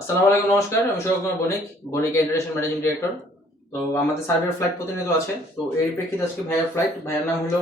আসসালামু আলাইকুম নমস্কার। আমি Sourav Kumar Banik Banik international managing director তো আমাদের সার্ভের ফ্লাইট প্রতিনিয়ত আছে। তো এর প্রেক্ষিতে আজকে ভাইয়ার ফ্লাইট ভাইয়ার নাম হলো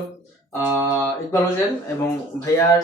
ইকবাল হোসেন এবং ভাইয়ার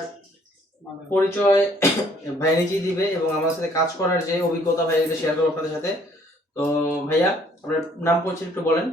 পরিচয় ভাইয়া নিজেই দিবে এবং আমার সাথে কাজ করার যে অভিজ্ঞতা ভাইয়া শেয়ার করব আপনাদের সাথে। তো ভাইয়া আপনার নাম পরিচয় একটু বলেন।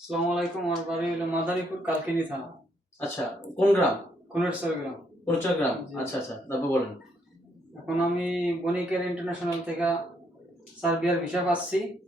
আসসালামু আলাইকুম আমার বাড়ি হলো মাদারীপুর কালকিনি থানা। আচ্ছা কোন গ্রাম? কুনেরসর গ্রাম। পরিচয় গ্রাম। আচ্ছা আচ্ছা তারপর বলেন। এখন আমি বণিকের ইন্টারন্যাশনাল থেকে সার্বিয়ার ভিসা পাচ্ছি।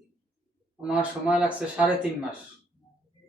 আমার সময় লাগছে সাড়ে তিন মাস।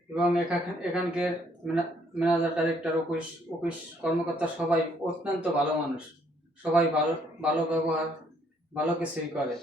এবং এখান- এখানকার ম্যানা- ম্যানেজার ডাইরেক্টর অফিস অফিস কর্মকর্তা সবাই অত্যন্ত ভালো মানুষ। সবাই ভালো ভালো ব্যবহার, ভালো কিছুই করে।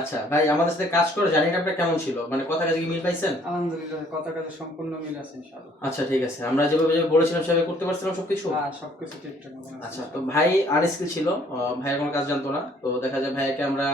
আচ্ছা ভাই আমাদের সাথে কাজ করে জানি না আপনার কেমন ছিল। মানে কথা কাজে কি মিল পাইছেন? আলহামদুলিল্লাহ কথা কাজে সম্পূর্ণ মিল আছে ইনশাআল্লাহ। আচ্ছা ঠিক আছে। আমরা যেভাবে যেভাবে বলেছিলাম সেভাবে করতে পারছিলাম সবকিছু? হ্যাঁ সবকিছু ঠিকঠাক আচ্ছা তো ভাই আনস্কিল ছিল। আহ, ভাইয়ের কোনো কাজ জানতো না। তো দেখা যায় ভাইয়াকে আমরা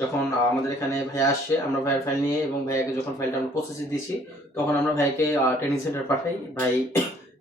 যখন আমাদের এখানে ভাইয়া আসে আমরা ভাইয়ের ফাইল নিয়ে এবং ভাইয়াকে যখন ফাইলটা আমরা প্রসেসে দিয়েছি তখন আমরা ভাইকে ট্রেনিং সেন্টার পাঠাই। ভাই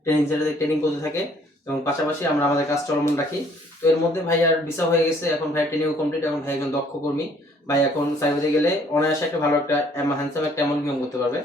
ট্রেনিং সেন্টারে ট্রেনিং করতে থাকে এবং পাশাপাশি আমরা আমাদের কাজ চলমান রাখি। তো এর মধ্যে ভাই আর ভিসা হয়ে গেছে, এখন ভাই ট্রেনিং কমপ্লিট এখন ভাই একজন দক্ষ কর্মী। ভাই এখন সাইবারে গেলে অনায়াসে একটা ভালো একটা হ্যান্ডসাম একটা অ্যামাউন্ট ইনকাম করতে পারবে।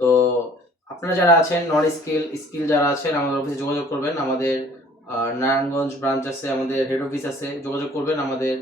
তো আপনারা যারা আছেন নন স্কিল স্কিল যারা আছেন, আমাদের অফিসে যোগাযোগ করবেন। আমাদের নারায়ণগঞ্জ ব্রাঞ্চ আছে, আমাদের হেড অফিস আছে, যোগাযোগ করবেন। আমাদের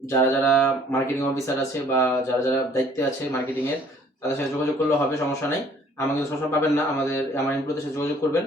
যারা যারা মার্কেটিং অফিসার আছে বা যারা যারা দায়িত্বে আছে মার্কেটিংয়ের তাদের সাথে যোগাযোগ করলে হবে, সমস্যা নাই। আমাকে সমস্যা পাবেন না। আমাদের, আমার এমপ্লয়ীদের সাথে যোগাযোগ করবেন।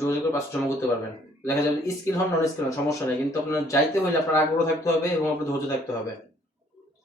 যোগাযোগ করে পাসপোর্ট জমা করতে পারবেন। দেখা যাবে স্কিল হন নন স্কিল হন, সমস্যা নেই। কিন্তু আপনার যাইতে হলে আপনার আগ্রহ থাকতে হবে এবং আপনার ধৈর্য থাকতে হবে।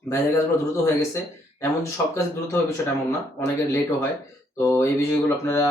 বাইরের কাজগুলো দ্রুত হয়ে গেছে। এমন যে সব কাজ দ্রুত হবে বিষয়টা এমন না। অনেকের লেটও হয়। তো এই বিষয়গুলো আপনারা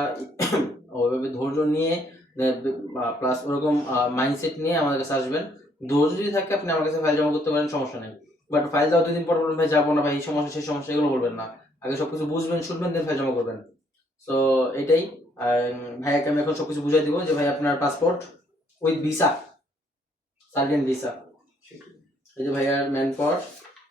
ওইভাবে ধৈর্য নিয়ে প্লাস ওরকম মাইন্ডসেট নিয়ে আমাদের কাছে আসবেন। ধৈর্য যদি থাকে, আপনি আমার কাছে ফাইল জমা করতে পারেন, সমস্যা নেই। বাট ফাইল দেওয়া দুদিন পর বলবেন, ভাই, যাব না, ভাই, এই সমস্যা, সেই সমস্যা, এগুলো বলবেন না। আগে সবকিছু বুঝবেন, শুনবেন দেন ফাইল জমা করবেন। সো এটাই। ভাইয়াকে আমি এখন সবকিছু বুঝিয়ে দিব যে ভাই আপনার passport with visa Serbian visa এই যে ভাইয়ার ম্যান পাওয়ার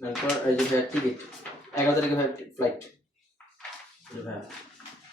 ম্যান পাওয়ার এই যে ভাইয়ার টিকিট এগারো তারিখে ভাইয়ার ফ্লাইট ভাইয়া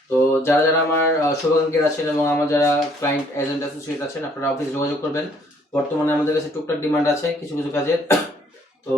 তো যারা যারা আমার শুভাকাঙ্ক্ষীর আছেন এবং আমার যারা ক্লায়েন্ট এজেন্ট অ্যাসোসিয়েট আছেন, আপনারা অফিসে যোগাযোগ করবেন। বর্তমানে আমাদের কাছে টুকটাক ডিমান্ড আছে কিছু কিছু কাজের। তো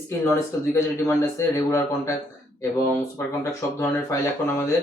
স্কিল নন স্কিল দুই কাজের ডিমান্ড আছে রেগুলার কন্ট্যাক্ট এবং সুপার কন্ট্রাক্ট সব ধরনের ফাইল এখন আমাদের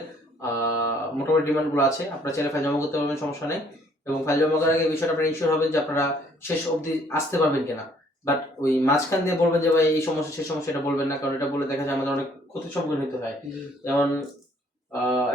মোটামুটি ডিমান্ডগুলো আছে। আপনারা চাইলে ফাইল জমা করতে পারবেন সমস্যা নেই। এবং ফাইল জমা করার আগে এই বিষয়টা আপনারা ইনশিওর হবেন যে আপনারা শেষ অবধি আসতে পারবেন কিনা। বাট ওই মাঝখান দিয়ে বলবেন যে ভাই এই সমস্যা সেই সমস্যা এটা বলবেন না। কারণ এটা বলে দেখা যায় আমাদের অনেক ক্ষতির সম্মুখীন হতে হয়। যেমন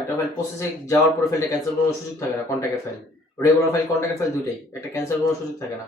একটা ফাইল প্রসেসে যাওয়ার পরে ফাইলটা ক্যান্সেল করার সুযোগ থাকে না কন্ট্যাক্টের ফাইল রেগুলার ফাইল কন্ট্যাক্টের ফাইল দুইটাই। একটা ক্যান্সেল করার সুযোগ থাকে না।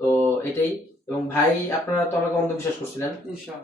তো এটাই এবং ভাই আপনারা তো আমাকে অন্ধবিশ্বাস করছিলেন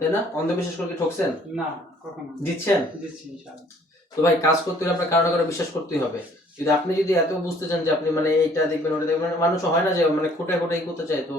তাই না? অন্ধবিশ্বাস করে কি ঠকছেন? না কখনো দিচ্ছেন? দিচ্ছি ইনশাআল্লাহ। তো ভাই কাজ করতে হলে আপনার কারও কারও বিশ্বাস করতেই হবে। যদি আপনি যদি এত বুঝতে চান যে আপনি মানে এইটা দেখবেন ওটা দেখবেন মানুষ হয় না যে মানে খুঁটে খুঁটে ই করতে চায়। তো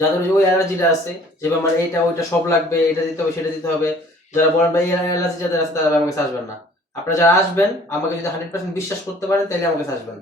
যাদের ওই অ্যালার্জিটা আছে যে আমার এইটা ওইটা সব লাগবে এটা দিতে হবে সেটা দিতে হবে যারা বলেন ভাই অ্যালার্জি যাদের আছে তারা আমার কাছে আসবেন না। আপনারা যারা আসবেন আমাকে যদি হান্ড্রেড পার্সেন্ট বিশ্বাস করতে পারেন তাহলে আমার কাছে আসবেন।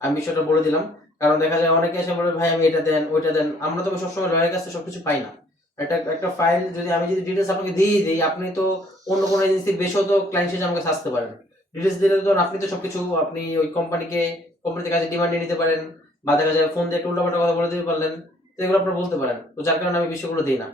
আমি বিষয়টা বলে দিলাম। কারণ দেখা যায় অনেকে এসে বলে, ভাই, আমি এটা দেন, ওইটা দেন। আমরা তো সবসময় লয়ের কাছে সবকিছু পাই না। একটা একটা ফাইল যদি আমি যদি ডিটেলস আপনাকে দিয়ে দিই, আপনি তো অন্য কোনো এজেন্সির বেশিও তো ক্লায়েন্ট হিসেবে আমাকে আসতে পারেন। ডিটেলস দিলে তো আপনি তো সবকিছু, আপনি ওই কোম্পানিকে কোম্পানিতে কাছে ডিমান্ড নিতে পারেন বা দেখা যায় ফোন দিয়ে উল্টাপাল্টা কথা বলে দিতে পারলেন, তো এগুলো আপনারা বলতে পারেন। তো যার কারণে আমি বিষয়গুলো দিই না।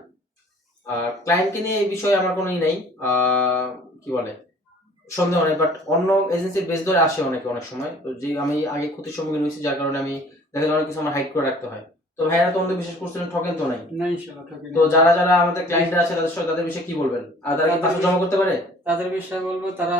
আর ক্লায়েন্টকে নিয়ে এই বিষয়ে আমার কোনো ই নাই। কি বলে? সন্দেহ নেই বাট অন্য এজেন্সির বেস ধরে আসে অনেকে অনেক সময়। তো যে আমি আগে ক্ষতির সম্মুখীন হয়েছি, যার কারণে আমি দেখা যায় অনেক কিছু আমার হাইড করে রাখতে হয়। তো ভাইরা তো অন্য বিশ্বাস করছিলেন ঠকেন তো নাই। না ইনশাআল্লাহ ঠকি তো যারা যারা আমাদের ক্লায়েন্টরা আছে তাদের তাদের বিষয়ে কি বলবেন? আর তারা কি জমা করতে পারে? তাদের বিষয়ে বলব তারা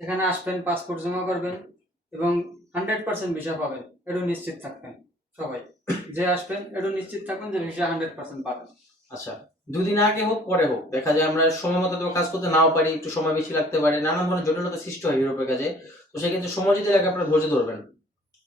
এখানে আসবেন পাসপোর্ট জমা করবেন এবং হান্ড্রেড পার্সেন্ট ভিসা পাবেন একটু নিশ্চিত থাকবেন সবাই। যে আসবেন একটু নিশ্চিত থাকবেন যে ভিসা হান্ড্রেড পার্সেন্ট পাবেন। আচ্ছা দুদিন আগে হোক পরে হোক দেখা যায় আমরা সময় মতো তো কাজ করতে নাও পারি একটু সময় বেশি লাগতে পারে নানান ধরনের জটিলতা সৃষ্টি হয় ইউরোপের কাজে। তো সেক্ষেত্রে সময় যদি লাগে আপনারা ধৈর্য ধরবেন।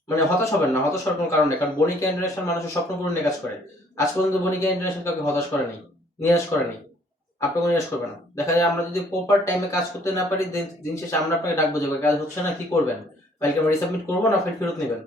মানে হতাশ হবেন না, হতাশ হওয়ার কোনো কারণ নেই, কারণ বনিকা ইন্টারন্যাশনাল মানুষের স্বপ্ন পূরণ কাজ করে। আজ পর্যন্ত বনিকা ইন্টারন্যাশনাল কাউকে হতাশ করেনি নিরাশ করেনি আপনাকে নিরাশ করবে না। দেখা যায় আমরা যদি প্রপার টাইমে কাজ করতে না পারি, দিন শেষে আমরা আপনাকে ডাকবো যে কাজ হচ্ছে না, কি করবেন? ফাইলকে আমরা রিসাবমিট করব না ফাইল ফেরত নেবেন?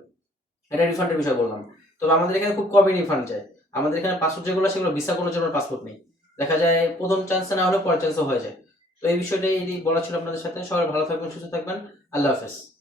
এটা রিফান্ডের বিষয় বললাম। তবে আমাদের এখানে খুব কমই রিফান্ড যায়। আমাদের এখানে পাসপোর্ট যেগুলো, সেগুলো ভিসা কোনো জন্য পাসপোর্ট নেই। দেখা যায় প্রথম চান্সে না হলে পরের চান্সে হয়ে যায়। তো এই বিষয়টাই বলা ছিল আপনাদের সাথে। সবাই ভালো থাকবেন, সুস্থ থাকবেন। আল্লাহ হাফেজ।